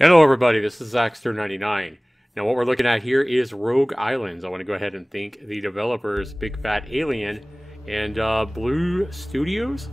Hello everybody, this is Zaxtor99. Now what we're looking at here is Rogue Islands. I want to go ahead and thank the developers Big Fat Alien and uh, Blue Studios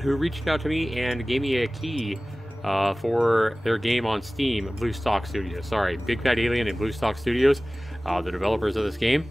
who reached out to me and gave me a key uh, for their game on Steam, Blue Stock Studios. Sorry, Big Fat Alien and Blue Stock Studios, uh, the developers of this game.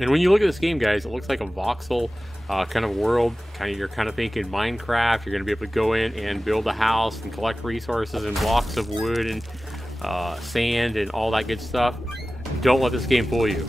And when you look at this game, guys, it looks like a voxel uh, kind of world. Kind of, you're kind of thinking Minecraft. You're going to be able to go in and build a house and collect resources and blocks of wood and uh, sand and all that good stuff. Don't let this game fool you.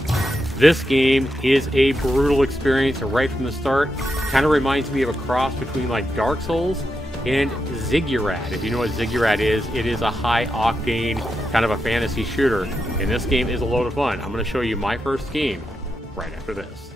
This game is a brutal experience right from the start. Kind of reminds me of a cross between like Dark Souls and Ziggurat. If you know what Ziggurat is, it is a high octane kind of a fantasy shooter. And this game is a load of fun. I'm going to show you my first game right after this.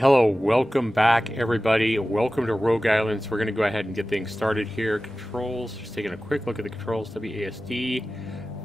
Hello, welcome back everybody. Welcome to Rogue Islands. We're going to go ahead and get things started here. Controls, just taking a quick look at the controls. WASD,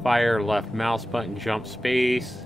fire, left mouse button, jump space,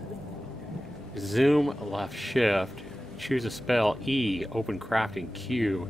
zoom, left shift, choose a spell, E, open crafting, Q,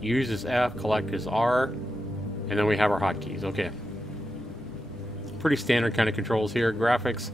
use is F, collect is R, and then we have our hotkeys. Okay. Pretty standard kind of controls here. Graphics,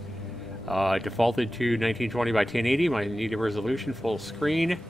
uh, defaulted to 1920 by 1080, my native resolution, full screen.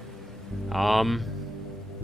Um,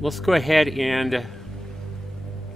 let's go ahead and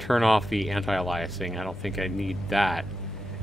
turn off the anti-aliasing. I don't think I need that.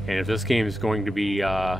And if this game is going to be uh,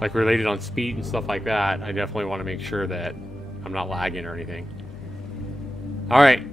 like related on speed and stuff like that, I definitely want to make sure that I'm not lagging or anything. All right.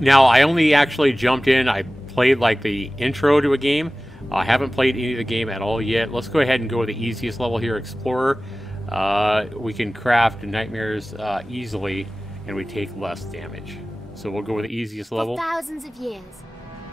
Now, I only actually jumped in. I played like the intro to a game. I haven't played any of the game at all yet. Let's go ahead and go with the easiest level here, Explorer. Uh, we can craft nightmares uh, easily, and we take less damage. So we'll go with the easiest level. For thousands of years,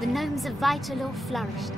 the gnomes of Vitalor flourished.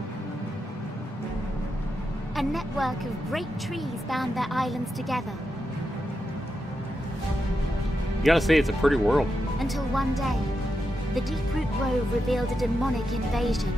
A network of great trees bound their islands together. You gotta say, it's a pretty world. Until one day, the Deeproot Grove revealed a demonic invasion.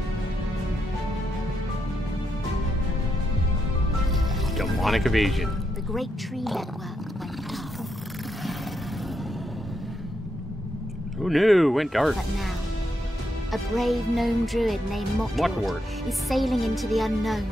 Demonic invasion The great tree network went dark. Who knew? Went dark. But now, a brave gnome druid named Motward is sailing into the unknown.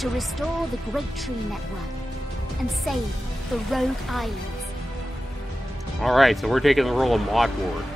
To restore the Great Tree Network and save the Rogue Islands. Alright, so we're taking the role of Motward.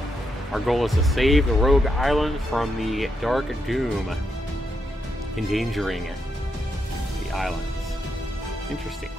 Our goal is to save the Rogue Island from the Dark Doom, endangering it The islands. Interesting.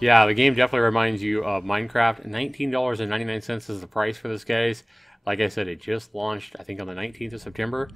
Yeah, the game definitely reminds you of Minecraft. $19.99 is the price for this, guys. Like I said, it just launched, I think, on the 19th of September.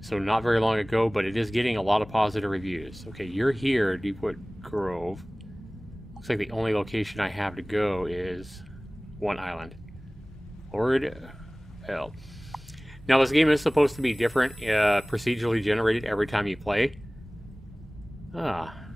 So not very long ago, but it is getting a lot of positive reviews. Okay, you're here, Deepwood Grove. Looks like the only location I have to go is one island. Lord hell. Now, this game is supposed to be different, uh, procedurally generated every time you play. Ah.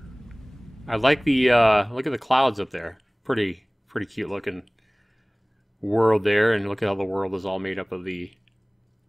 I like the, uh, look at the clouds up there. Pretty, pretty cute looking world there. And look at how the world is all made up of the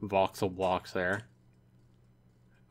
voxel blocks there.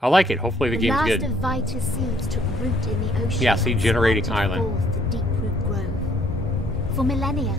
I like it. Hopefully the, the game's good. Of seeds took root in the ocean yeah, see, generating island. The deep root grove. For millennia,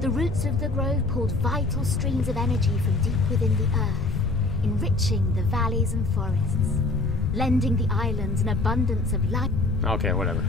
the roots of the grove pulled vital streams of energy from deep within the earth, enriching the valleys and forests lending the islands an abundance of life. Okay, whatever.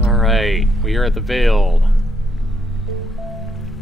Alright, we are at the Vale.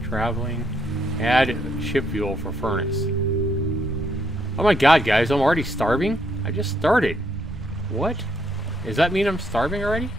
Traveling. Add ship fuel for furnace. Oh my god, guys, I'm already starving? I just started. What? Does that mean I'm starving already?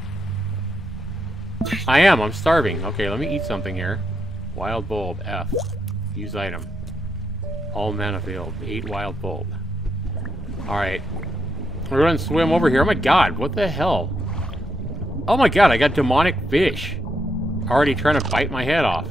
I am, I'm starving. Okay, let me eat something here. Wild bulb, F. Use item. All mana field. Ate wild bulb. Alright. We're gonna swim over here. Oh my god, what the hell? Oh my god, I got demonic fish. Already trying to bite my head off.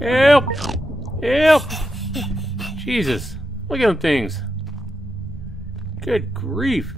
Help! Help! Jesus. Look at them things. Good grief.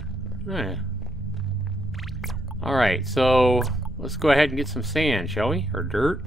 Alright, so let's go ahead and get some sand, shall we? Or dirt?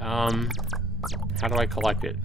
Um, how do I collect it?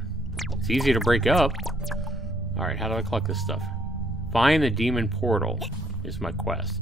It's easy to break up. Alright, how do I collect this stuff? Find the demon portal is my quest.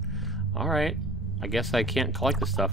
Alright, I guess I can't collect this stuff.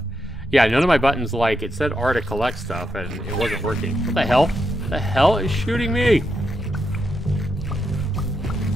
Yeah, none of my buttons, like, it said R to collect stuff, and it wasn't working. What the hell? The hell is shooting me?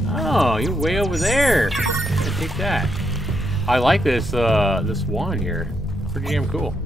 Oh, you're way over there. take that. I like this, uh, this wand here. Pretty damn cool.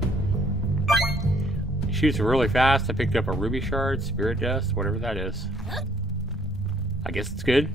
It shoots really fast. I picked up a ruby shard, spirit dust, whatever that is. I guess it's good.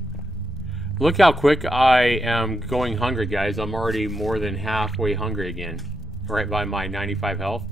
Look how quick I am going hungry, guys. I'm already more than halfway hungry again. Right by my 95 health.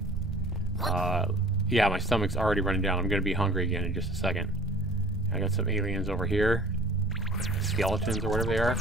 Uh, yeah, my stomach's already running down. I'm going to be hungry again in just a second. I got some aliens over here. Skeletons or whatever they are.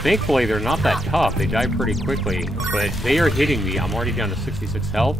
Thankfully, they're not that tough. They die pretty quickly. But they are hitting me. I'm already down to 66 health.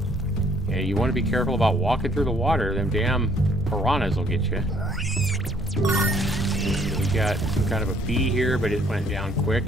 And you want to be careful about walking through the water. Them damn piranhas will get you. We got some kind of a bee here, but it went down quick.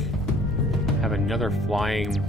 Have another flying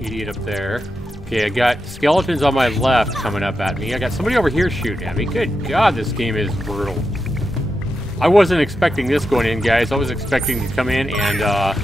idiot up there. Okay, I got skeletons on my left coming up at me. I got somebody over here shooting at me. Good God, this game is brutal. I wasn't expecting this going in, guys. I was expecting to come in and, uh,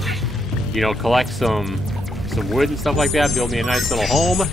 you know, collect some some wood and stuff like that, build me a nice little home.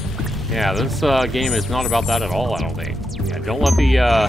Yeah, this uh, game is not about that at all, I don't think. Yeah, don't let the, uh,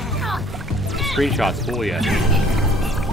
screenshots fool you.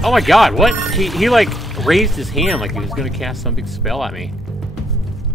Oh my god, what? He, he, like, raised his hand like he was gonna cast some big spell at me.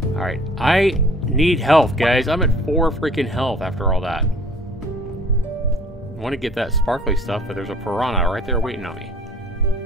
Alright, I need health, guys. I'm at four freaking health after all that. I want to get that sparkly stuff, but there's a piranha right there waiting on me.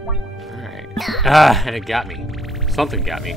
Alright. Ah, and it got me. Something got me.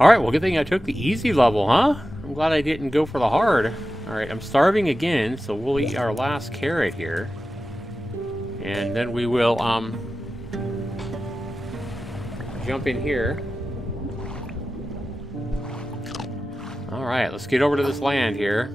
Alright, well, good thing I took the easy level, huh? I'm glad I didn't go for the hard. Alright, I'm starving again, so we'll eat our last carrot here. And then we will, um... Jump in here. Alright, let's get over to this land here.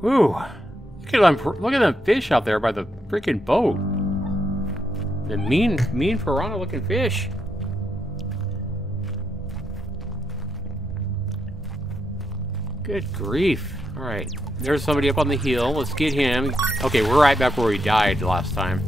Whew. Look at them, look at them fish out there by the freaking boat. The mean, mean piranha looking fish. Good grief. Alright, there's somebody up on the hill. Let's get him. Okay, we're right back where we died last time.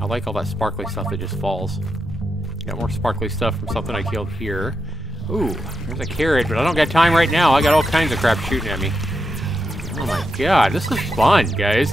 I like all that sparkly stuff that just falls. Got more sparkly stuff from something I killed here. Ooh, there's a carrot, but I don't got time right now. I got all kinds of crap shooting at me. Oh my god, this is fun, guys.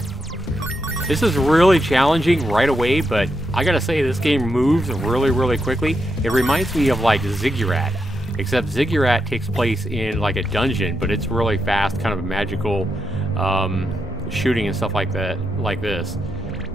This is really challenging right away, but I gotta say, this game moves really, really quickly. It reminds me of, like, Ziggurat. Except Ziggurat takes place in, like, a dungeon, but it's really fast, kind of magical um, shooting and stuff like that, like this.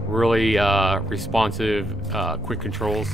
Really uh, responsive, uh, quick controls.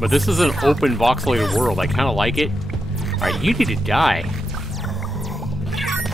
But this is an open voxelated world. I kind of like it. Alright, you need to die.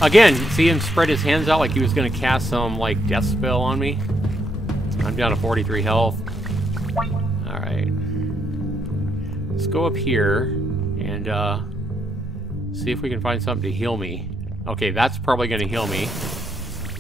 Again, see him spread his hands out like he was going to cast some, like, death spell on me? I'm down to 43 health. Let's go up here and, uh, see if we can find something to heal me. Okay, that's probably going to heal me.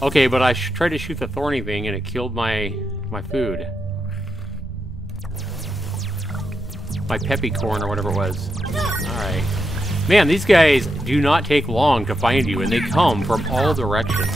Okay, but I tried to shoot the thorny thing and it killed my, my food. my peppy corn or whatever it was. Alright. Man, these guys do not take long to find you, and they come from all directions.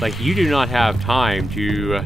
Like, you do not have time to,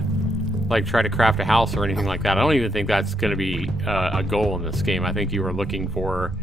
like, try to craft a house or anything like that. I don't even think that's going to be uh, a goal in this game. I think you were looking for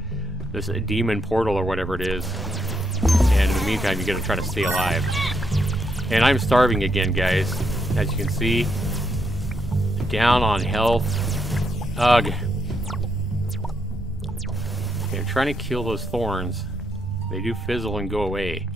this demon portal or whatever it is. And in the meantime, you got to try to stay alive. And I'm starving again, guys. As you can see. Down on health. Ugh. Okay, I'm trying to kill those thorns. They do fizzle and go away.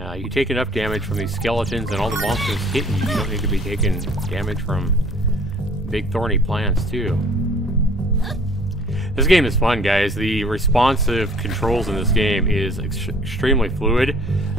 Uh, you take enough damage from these skeletons and all the monsters hitting you. You don't need to be taking damage from big thorny plants, too. This game is fun, guys. The responsive controls in this game is ex extremely fluid.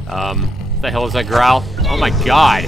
Um, the hell is that growl? Oh my god!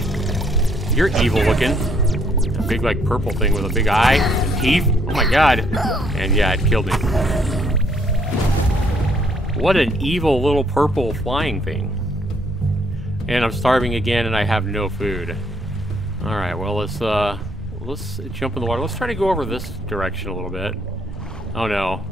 You're evil looking. A big, like, purple thing with a big eye and teeth. Oh my god. And yeah, it killed me. What an evil little purple flying thing. And I'm starving again and I have no food. Alright, well let's uh let's jump in the water. Let's try to go over this direction a little bit. Oh no.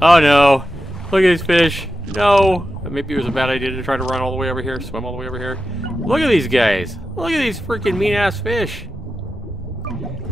Oh no. Look at these fish. No. Maybe it was a bad idea to try to run all the way over here, swim all the way over here. Look at these guys. Look at these freaking mean ass fish.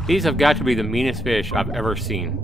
These have got to be the meanest fish I've ever seen.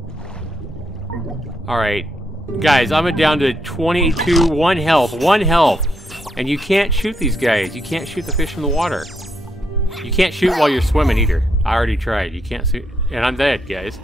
Alright. Guys, I'm down to 22, one health, one health. And you can't shoot these guys. You can't shoot the fish in the water. You can't shoot while you're swimming either. I already tried. You can't shoot. And I'm dead, guys.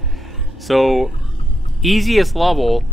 So, easiest level,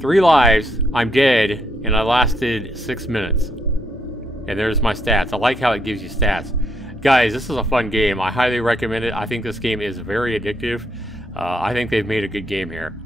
three lives, I'm dead, and I lasted six minutes. And there's my stats. I like how it gives you stats. Guys, this is a fun game. I highly recommend it. I think this game is very addictive. Uh, I think they've made a good game here.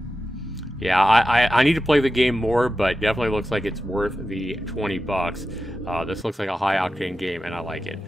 Yeah, I, I, I, need to play the game more, but definitely looks like it's worth the 20 bucks. Uh, this looks like a high octane game, and I like it.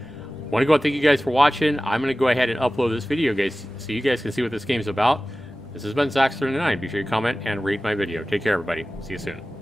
Want to go and thank you guys for watching. I'm going to go ahead and upload this video, guys, so you guys can see what this game's about. This has been Zaxtor99. Be sure you comment and rate my video. Take care, everybody. See you soon.